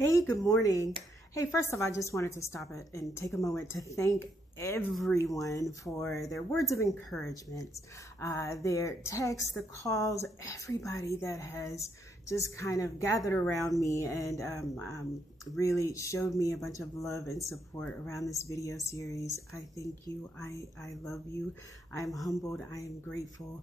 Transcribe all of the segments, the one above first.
Hey, good morning. Hey, first of all, I just wanted to stop it and take a moment to thank everyone for their words of encouragement, uh, their texts, the calls, everybody that has just kind of gathered around me and um, um, really showed me a bunch of love and support around this video series. I thank you. I, I love you. I am humbled. I am grateful.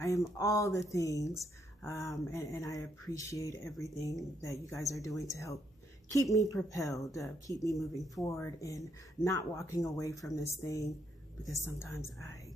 I am all the things. Um, and, and I appreciate everything that you guys are doing to help keep me propelled, uh, keep me moving forward and not walking away from this thing because sometimes I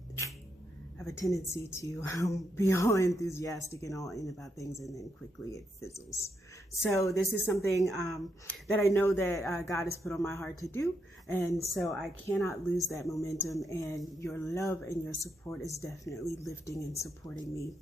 have a tendency to um, be all enthusiastic and all in about things and then quickly it fizzles. So this is something um, that I know that uh, God has put on my heart to do. And so I cannot lose that momentum and your love and your support is definitely lifting and supporting me.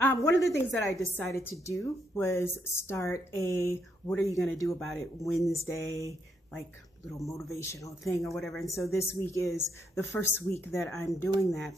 Um, one of the things that I decided to do was start a what are you going to do about it Wednesday, like little motivational thing or whatever. And so this week is the first week that I'm doing that.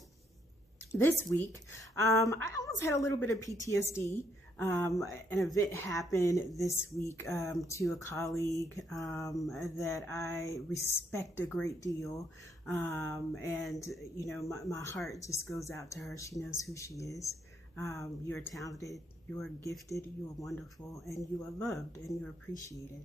This week, um, I almost had a little bit of PTSD. Um, an event happened this week um, to a colleague um, that I respect a great deal. Um, and, you know, my, my heart just goes out to her. She knows who she is. Um, you're talented, you are gifted, you are wonderful, and you are loved and you're appreciated.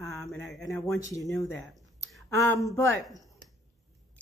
Um, and, I, and I want you to know that. Um, but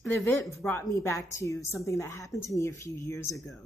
the event brought me back to something that happened to me a few years ago,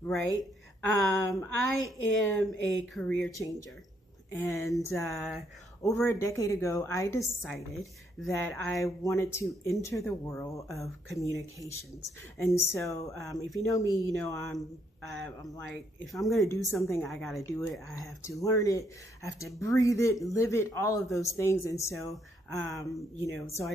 right? Um, I am a career changer. And uh, over a decade ago, I decided that I wanted to enter the world of communications. And so, um, if you know me, you know I'm I, am like, if I'm going to do something, I got to do it. I have to learn it. I have to breathe it, live it, all of those things. And so, um, you know, so I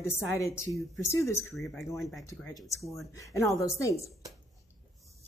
decided to pursue this career by going back to graduate school and, and all those things.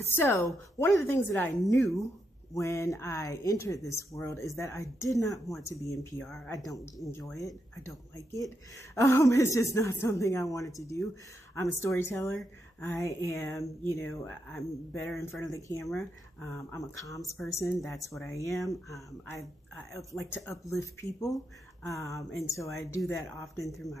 So one of the things that I knew when I entered this world is that I did not want to be in PR. I don't enjoy it. I don't like it. Um, it's just not something I wanted to do. I'm a storyteller. I am, you know, I'm better in front of the camera. Um, I'm a comms person. That's what I am. Um, I, I, like to uplift people. Um, and so I do that often through my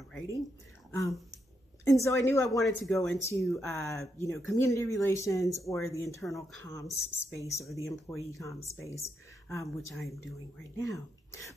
writing. And so I knew I wanted to go into, uh, you know, community relations or the internal comms space or the employee comms space, um, which I am doing right now.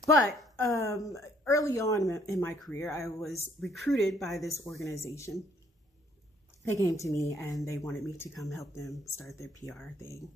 But um, early on in my career, I was recruited by this organization they came to me and they wanted me to come help them start their PR thing.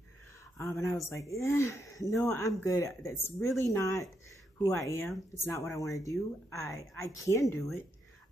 Um, and I was like, eh, no, I'm good. That's really not who I am. It's not what I want to do. I, I can do it.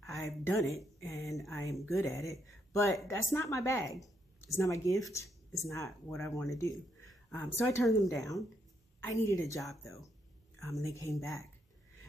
I've done it and I am good at it, but that's not my bag. It's not my gift. It's not what I want to do. Um, so I turned them down. I needed a job though. Um, and they came back.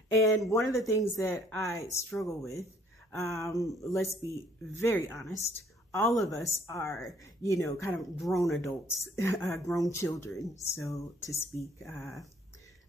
And one of the things that I struggle with, um, let's be very honest, all of us are, you know, kind of grown adults, uh, grown children, so to speak. Uh,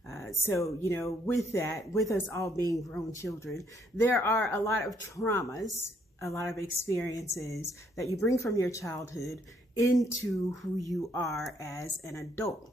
uh, so, you know, with that, with us all being grown children, there are a lot of traumas, a lot of experiences that you bring from your childhood into who you are as an adult.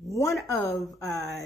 One of, uh,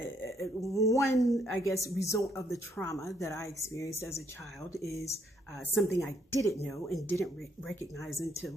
one, I guess, result of the trauma that I experienced as a child is uh, something I didn't know and didn't re recognize until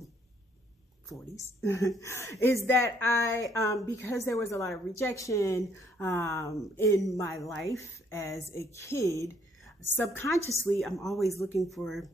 40s is that I, um, because there was a lot of rejection um, in my life as a kid, subconsciously, I'm always looking for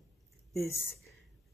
this,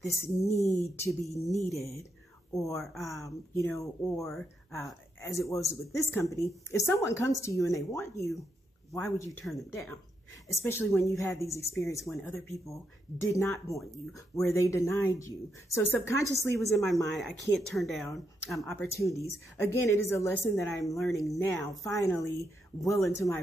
this need to be needed or, um, you know, or uh, as it was with this company, if someone comes to you and they want you, why would you turn them down? Especially when you've had these experiences when other people did not want you, where they denied you. So subconsciously was in my mind, I can't turn down um, opportunities. Again, it is a lesson that I'm learning now, finally, well into my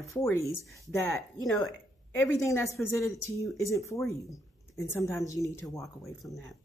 40s, that, you know, everything that's presented to you isn't for you. And sometimes you need to walk away from that.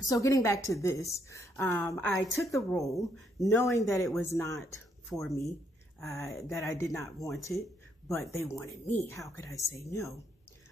So getting back to this, um, I took the role knowing that it was not for me, uh, that I did not want it but they wanted me. How could I say no?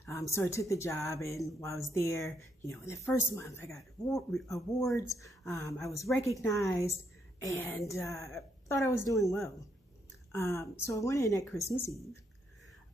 Um, so I took the job, and while I was there, you know, in the first month, I got awards. Um, I was recognized, and uh, thought I was doing well. Um, so I went in at Christmas Eve,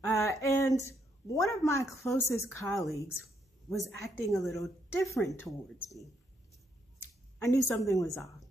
uh, and one of my closest colleagues was acting a little different towards me. I knew something was off.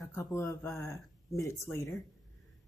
A couple of uh, minutes later,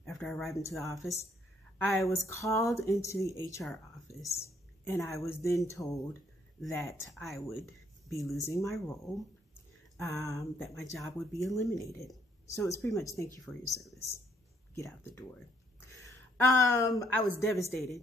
after I arrived into the office, I was called into the HR office and I was then told that I would be losing my role, um, that my job would be eliminated. So it's pretty much thank you for your service. Get out the door. Um, I was devastated.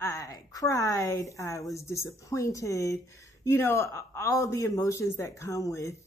I cried. I was disappointed. You know, all the emotions that come with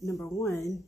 number one,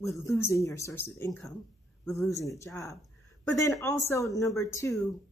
with losing your source of income, with losing a job. But then also, number two,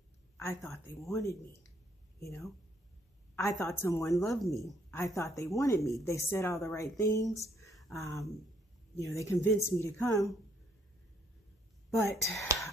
I thought they wanted me, you know? I thought someone loved me. I thought they wanted me. They said all the right things. Um, you know, they convinced me to come, but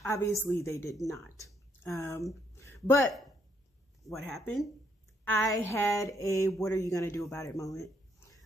obviously they did not. Um, but what happened? I had a what are you going to do about it moment.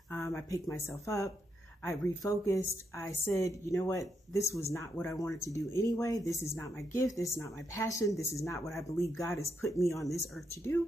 Um, I picked myself up. I refocused. I said, you know what? This was not what I wanted to do anyway. This is not my gift. This is not my passion. This is not what I believe God has put me on this earth to do.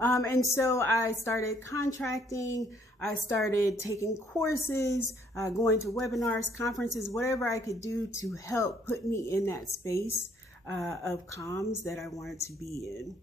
Um, and so I started contracting. I started taking courses, uh, going to webinars, conferences, whatever I could do to help put me in that space uh, of comms that I wanted to be in.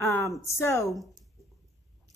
Um, so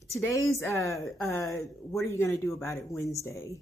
today's uh, uh What Are You Going to Do About It Wednesday,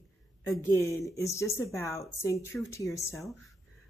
again, is just about staying true to yourself,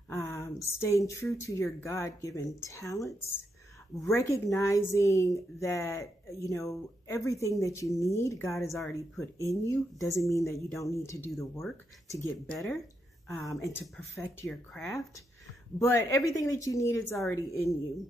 um, staying true to your God given talents recognizing that you know everything that you need god has already put in you. Doesn't mean that you don't need to do the work to get better um, and to perfect your craft but everything that you need is already in you.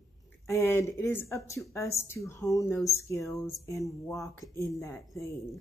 And it is up to us to hone those skills and walk in that thing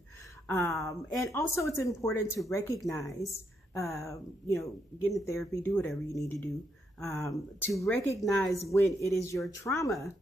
um, and also it's important to recognize um, you know get into therapy do whatever you need to do um, to recognize when it is your trauma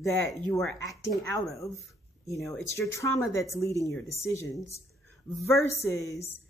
that you are acting out of, you know, it's your trauma that's leading your decisions versus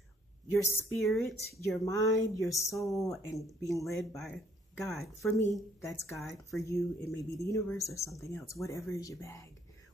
your spirit, your mind, your soul, and being led by God. For me, that's God. For you, it may be the universe or something else, whatever is your bag,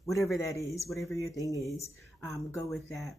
whatever that is, whatever your thing is, um, go with that.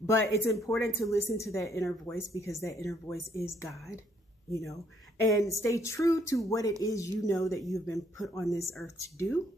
But it's important to listen to that inner voice because that inner voice is God, you know, and stay true to what it is you know that you've been put on this earth to do.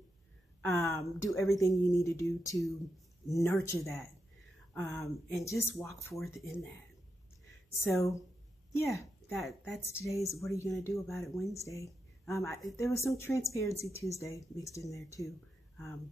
Um, do everything you need to do to nurture that um, and just walk forth in that. So, yeah, that that's today's. What are you going to do about it Wednesday? Um, I, there was some transparency Tuesday mixed in there too, um,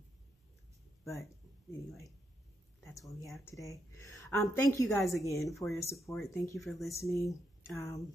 but anyway, that's what we have today. Um, thank you guys again for your support. Thank you for listening. Um,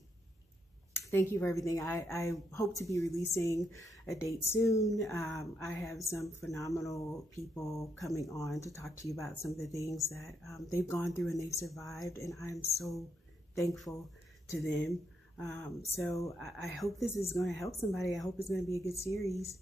thank you for everything. I, I hope to be releasing a date soon. Um, I have some phenomenal people coming on to talk to you about some of the things that um, they've gone through and they've survived, and I'm so thankful to them. Um, so I, I hope this is going to help somebody. I hope it's going to be a good series.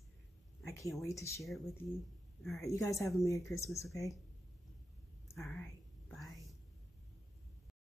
I can't wait to share it with you. All right, you guys have a Merry Christmas, okay? All right, bye.